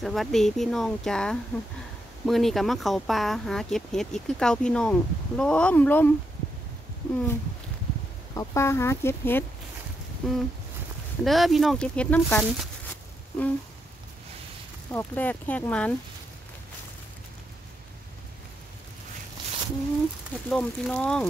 สวัสดีพี่น้องจ้ามือนี้กับมาเขาปลาหาเก็บเห็ดอีกคือเก่าพี่น้องล้มล้มอืมเขาปลาหาเก็บเห็ดอืมเด้อพี่น้องเก็บเห็ดน้ำกัน อืมออกแรกแหกมันอืมเห็ดลมพี่น้อง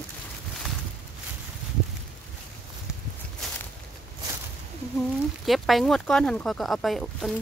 อื้อเก็บไปงวดก้อนหันคอยก็เอาไปเป็น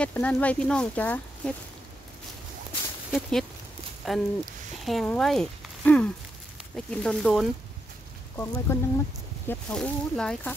ฮ็ดอันนั้นไว้พี่น้องจ้าเฮ็ดเฮ็ดเฮ็ดอันแหงไว้ไปกินโดนๆกองไว้ก็นั่งมาเก็บเขาอู้หลายครับ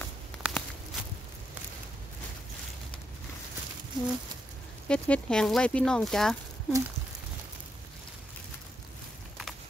เฮ็ดเฮ็ดแหงไว้พี่น้องจ้า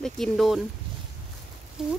ได้กินโดน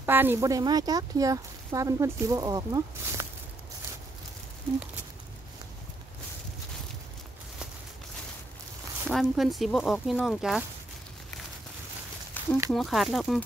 ปลานี่บ่ได้มาจักเทียปลาเป็นเพิ่อนสีบ่ออกเนาะ ว่ามันเพื่อนสีบออกพี่น้องจ้ะหัวขาดแล้วม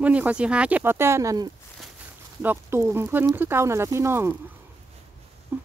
มื่อนี้ขอสีหาเจ็บเอาแต่นั่นดอกตูมเพื่อนคือเก่านั่นแหละพี่น้อง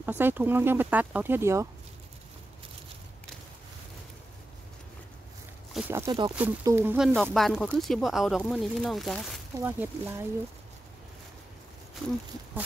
เอาใส่ถุงแล้วยังไปตัดเอาเท่ยเดียวขอสีเอาแต่ดอกตูมตูมเพื่อนดอกบานขอคือสีบ่เอาดอกมื่อนี้พี่น้องจ้ะเพราะว่าเห็ดลายอยู่อืมเอา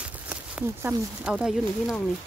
นี่ซ้ำเอาได้ยู่นพี่น้องนี่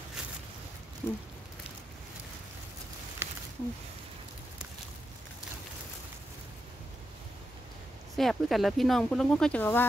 แซ่บคือกันแล้วพี่น้องผู้ลางก็จะว่า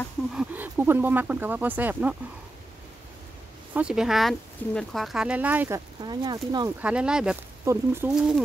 ผู้คนบ่มักคนกับว่าบ่แสบเนาะเขาสิไปหากินเป็นควาคาไล่ๆกับหายากพี่น้องคาไล่ๆแบบต้นสูง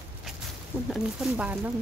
ๆพุ่นอันนี้ต้นบานแล้ว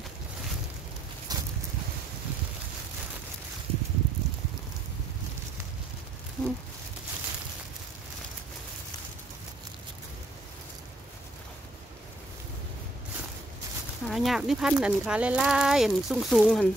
หายากที่พันธุ์อันคาไล่ๆอันสูงๆหัน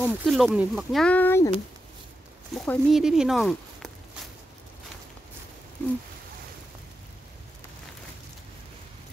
ลมขึ้นลมนี่หมักง่ายนั่นบ่ค่อยมีเดิพี่น้อง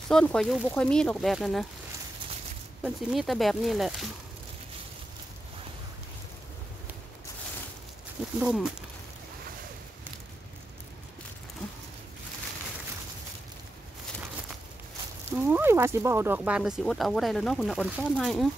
ส้นข่อยอยู่บ่ค่อยมีดอกแบบนั้นนะเป็นสิมีแต่แบบนี้แหละลมโอ้ย ว่าสิบเอาดอกบานก็สิอดเอาบ่ได้แล้วเนาะคุณน่ะอ่อนซ่อนให้อื้อ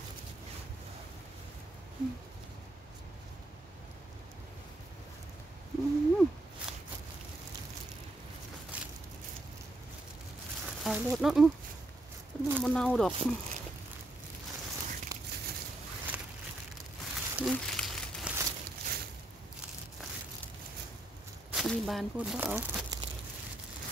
อืมเอาโลดเนาะอื้อเป็นน้องมะนาวดอกอื้ออื้อมีบานพูดบ่เอา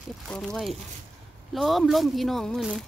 เก็บกองไว้ ล้มล้มพี่น้องมือนี่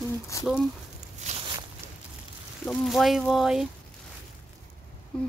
อืมล้มลมวอยวอยอืม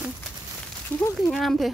อืมโอ้คืองามเถอะ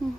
อืม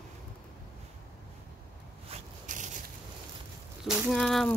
สวยงาม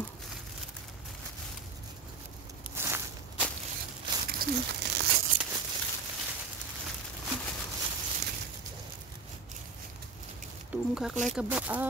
ตุ้มคักไรกระบอกเอา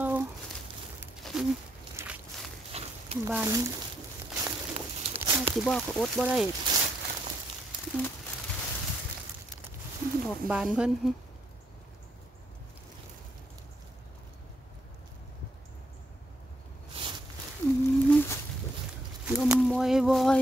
บานถ้าสิบอกก็อดบ่ได้อืมดอกบานเพิ่นอืมลมบอยบอย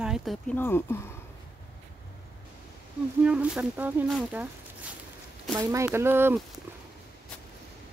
หลายเติบพี่น้อง ย่างน้ำกันต่อพี่น้องจ้ะใบไม้ก็เริ่ม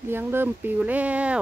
เลี้ยงเริ่มปิวแล้ว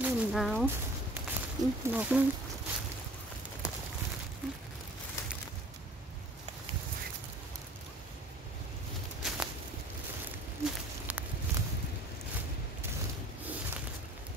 เริ่มหนาวหนอกนึง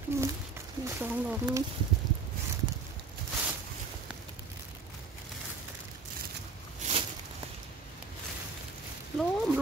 อืมมีสองดอกนึง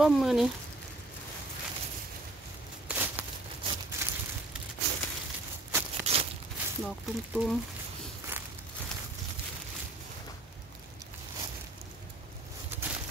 ล้มล้มมือนี่ดอกตุ้มตุ้มๆ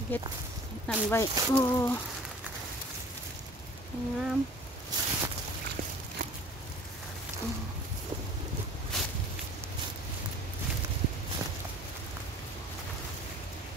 เฮ็ดนั่นไว้โอ้งามอืม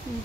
อืม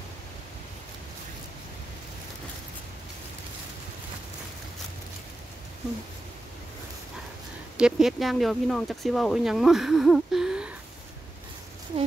เก็บเห็ดอย่างเดียวพี่น้องจักสิเว้าอีหยังเนาะ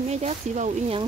ไม่จักสิเว้าอีหยัง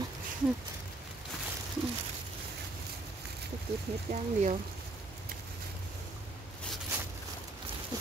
เก็บเห็ดอย่างเดียว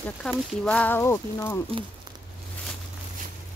จะคำสีว้าวพี่น้องอืม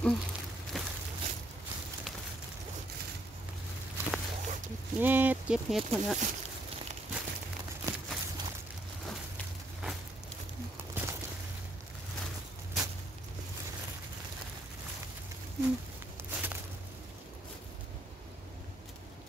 อืมเฮ็ดเจ็บเห็ดคนละอืม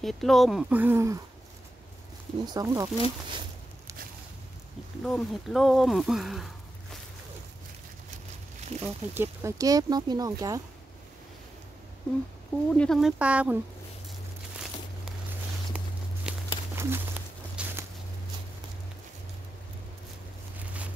เห็ ดลมนี่สองดอกนี่เห็ดลมเห็ดลมออกไปเก็บไปเก็บเนาะพี่น้องจ้าพูนอยู่ทางในป่าพุ่น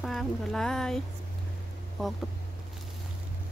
ป่ามันก็ลายออกตะ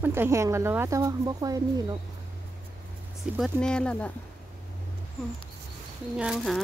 มันก็แห้งแล้วละวะแต่ว่าบ่ค่อยนี่หรอกสิเบิดแน่แล้วล่ะ ย่างหา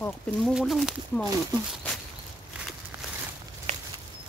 ออกเป็นมูต้องมองอืม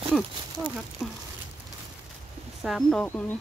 อืมก็หักสามดอกนี่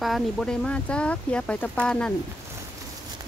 ปลานี่บได้มาจ้าเพียไปตะปลานั่น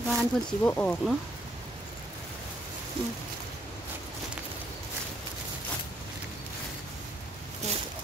วานเพิ่นสิบ่ออกเนาะ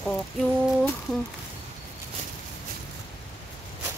ออกอยู่อืม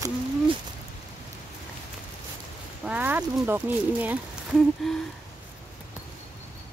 อืมวาดลุงดอกนี่อีเนี่ย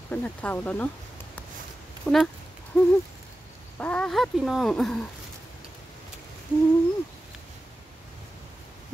เพิ่นหัดเข่าแล้วเนาะคุณนะป้าพี่น้อง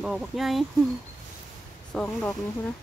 ดอกบักใหญ่สองดอกนี่คุณนะ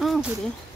อ้าวพี่เดิ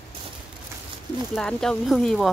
ลูกหลานเจ้าอยู่พี่บ่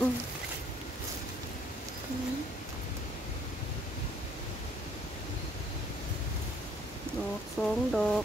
อืมอืมดอกสองดอก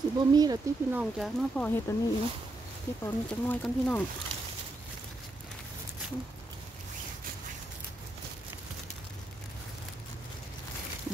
สิบ่มีแล้วที่พี่น้องจ้ะมาพอเห็ดอันนี้เนาะที่เขานี่จะน้อยกันพี่น้อง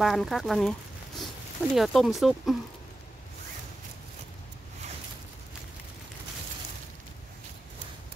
บานคักแล้วนี่ เดี๋ยวต้มซุป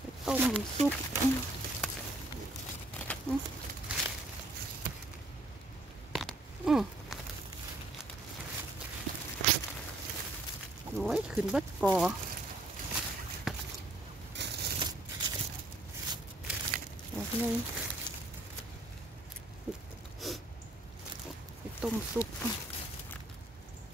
ไปต้มซุปอืมโอ้ยขึ้นเบัดกอดอกหนึงไปต้มซุป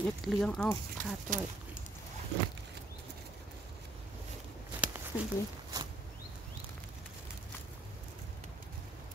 เย็ดเลี้ยงเอาทาจ้อย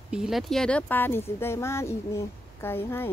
ปีละเทียเด้อปลานี่สิได้มาอีกนี่ไก่ให้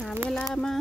หาเวลามา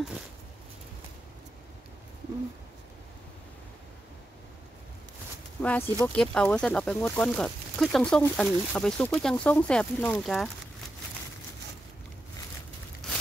ว่าสิบเก็บเอาสันเอาไปงวดก้อนก็คือจังส่งอันเอาไปซุปคือจังส่งแสบพี่น้องจ้า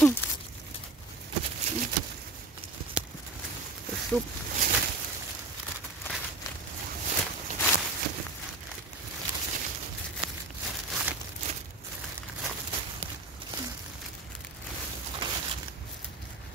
อืมอืมไปซุป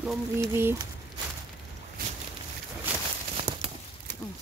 ลมวีวีอืม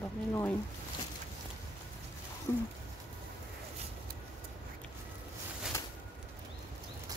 ดอกน้อยๆอืม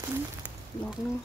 อืมดอกหนึง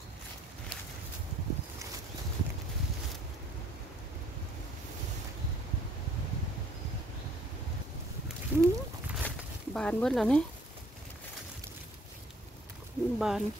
อืม บานเบิดแล้วนี่บา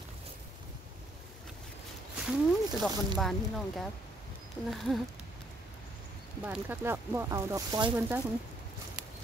นอืมจะดอกมันบานพี่น้องครับนะบานคักแล้วบ่เอาดอกปล่อยเพิ่นจ้ะคุณ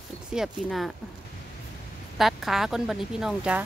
เป็นเสียบปีหนาตัดขาก่อนบัดนี้พี่น้องจ้า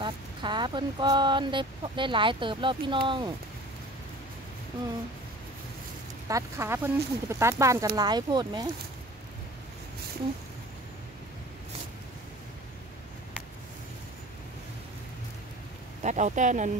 ตัดขาเพิ่นก่อนได้พได้หลายเติบแล้วพี่น้อง อืมตัดขาเพิ่นเพิ่นจะไปตัดบ้านกันหลายโพดไหม ตัดเอาแต่นั้น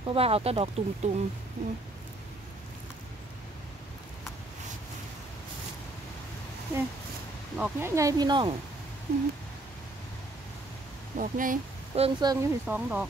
เพราะว่าเอาแต่ดอกตุ่มๆอืมเนี่ยดอกไงๆพี่น้อง ดอกไงเปิงเซิงอยู่ที่สองดอก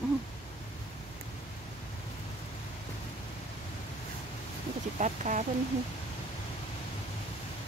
ก็สิตัดขาเพิ่น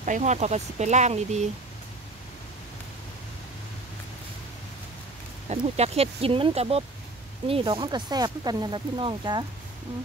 ไปหอดเขอก็สิไปล่างดีๆ กันหูจักเห็ดกินมันกระบบนี่ดอกมันก็แซบกันนี่แหละพี่น้องจ้ะอืม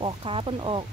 ปอกขาเพิ่นออก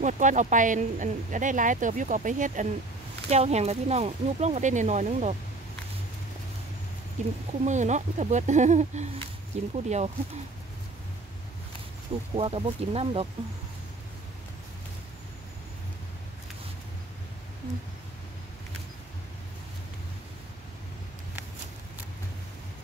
งวดก่อนเอาไปอันก็ได้หลายเติบยู่ก็เอาไปเฮ็ดอันแก้วแห้งแล้วพี่น้องยุบลงก็ได้หน่อยนึงดอก กินคู่มือเนาะกระเบิด กินผู้เดียวลูกครัวกับบ่กินน้ำดอก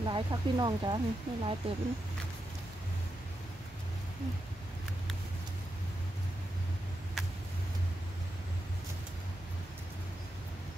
หลายคักพี่น้องจ้ะไม่หลายเติบอยู่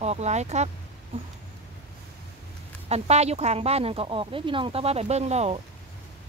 ออกหลายคักอันป้าอยู่ข้างบ้านนั่นก็ออกได้พี่น้องแต่ว่าไปเบิ้งแล้ว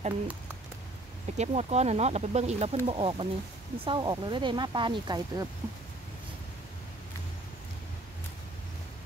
อันไปเก็บงวดก้อนนะเนาะเราไปเบิ้งอีกแล้วเพิ่นบ่ออกบันนี้มันเศร้าออกเลยได้ได้มาปลานี่ไก่เติบ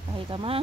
ไก่ก็มา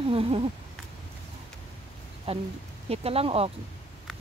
อันเห็ดกำลังออก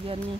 เดือนนี้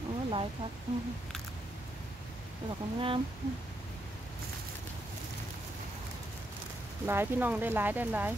โอ้หลายครับดอกงามหลายพี่น้องได้หลายได้หลาย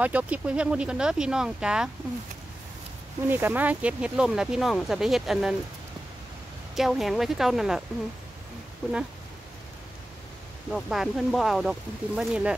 ขอจบคลิปคุยเพียงคนนี้กันเด้อพี่น้องจ้าอืมมื้อนี้ก็มาเก็บเห็ดลมแหละพี่น้องจะไปเห็ดอันนั้น แก้วแหงไว้คือเก่านั่นแหละอื้อหือพูดนะดอกบานเพิ่อนบ่เอาดอกทิมว่านี่แหละ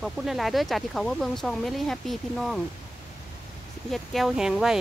ขอบคุณหลายๆด้วยจากที่เขาว่าเบิงซองเมลี่แฮปปี้พี่น้องสิเฮ็ดแก้วแหงไว้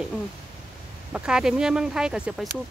บักคาเดเมียเมืองไทยก็เสียไปสู้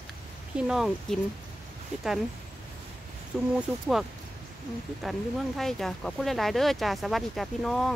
พี่น้องกินด้วยกันสู้มูสู้พวกอืมคือกันที่เมืองไทยจ้ะขอบคุณหลายๆเด้อจ้าสวัสดีจ้าพี่น้อง